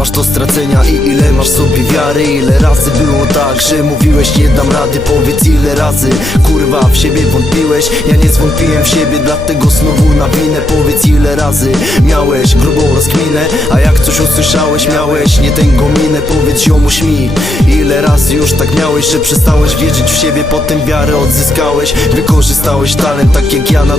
masz do stracenia i ile masz sobie wiary? Ile razy było tak, że mówiłeś nie dam rady? Powiedz ile razy, kurwa w siebie wątpiłeś? Ja nie zwątpiłem w siebie, dlatego znowu na winę. Powiedz ile razy miałeś grubą rozkminę? A jak coś usłyszałeś, miałeś nie tęgą minę. Powiedz ziomuś mi, ile razy już tak miałeś Że przestałeś wierzyć w siebie, potem wiarę odzyskałeś Wykorzystałeś talent, tak jak ja na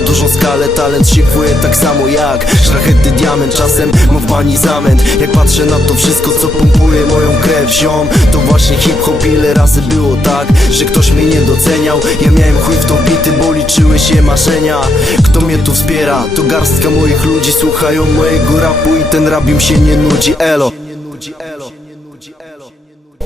dużą skalę Talent szyfruje tak samo jak szlachetny diament. Czasem mam w bani zamęt, jak patrzę na to wszystko Co pompuje moją krew, ziom. To właśnie hip-hop, ile razy było tak Że ktoś mnie nie doceniał. Ja miałem chuj w to bity, bo liczyły się marzenia. Kto mnie tu wspiera, to garstka moich ludzi Słuchają mojego rapu i ten rap się nie nudzi, elo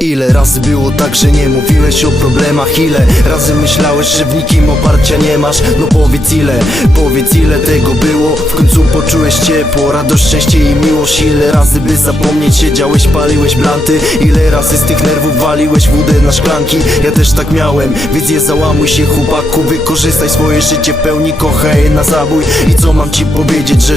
Ile razy było tak, że nie mówiłeś o problemach? Ile razy myślałeś, że w nikim oparcia nie masz? No powiedz ile, powiedz ile tego było. W końcu poczułeś ciepło, radość, szczęście i miłość. Ile razy by zapomnieć siedziałeś, paliłeś blanty. Ile razy z tych nerwów waliłeś wódę na szklanki? Ja też tak miałem, więc nie załamuj się chłopaku. Wykorzystaj swoje życie w pełni, kochaj na zabój. I co mam ci powiedzieć, że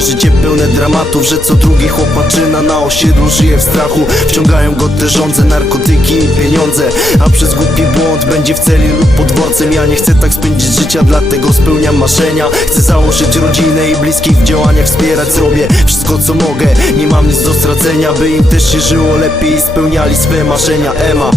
życie pełne dramatów? Że co drugi chłopaczyna na osiedlu żyje w strachu. Wciągają go te żądze, narkotyki i pieniądze. A przez głupi błąd będzie w celi lub pod dworcem. Ja nie chcę tak spędzić życia, dlatego spełniam marzenia. Chcę założyć rodzinę i bliskich w działaniach wspierać. Zrobię wszystko co mogę, nie mam nic do stracenia By im też się żyło lepiej. I spełniali swe marzenia Ema.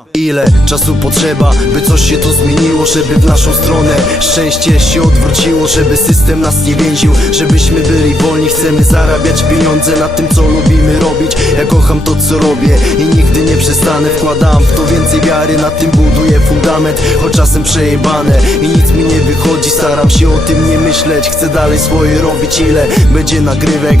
Ile czasu potrzeba, by coś się tu zmieniło Żeby w naszą stronę szczęście się odwróciło Żeby system nas nie więził, żebyśmy byli wolni. Chcemy zarabiać pieniądze na tym co lubimy robić. Ja kocham to co robię i nigdy nie przestanę. Wkładam w to więcej wiary, na tym buduję fundament Choć czasem przejebane i nic mi nie wychodzi. Staram się o tym nie myśleć, chcę dalej swoje robić. Ile będzie nagrywek,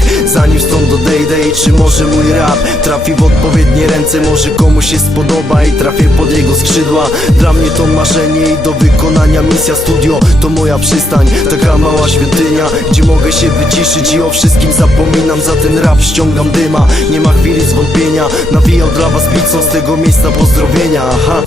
zanim stąd odejdę? I czy może mój rap trafi w odpowiednie ręce? Może komuś się spodoba i trafię pod jego skrzydła? Dla mnie to marzenie i do wykonania misja. Studio To moja przystań, taka mała świątynia Gdzie mogę się wyciszyć i o wszystkim zapominam. Za ten rap ściągam dyma, nie ma chwili zwątpienia Nawijał dla was pizzą z tego miejsca pozdrowienia Aha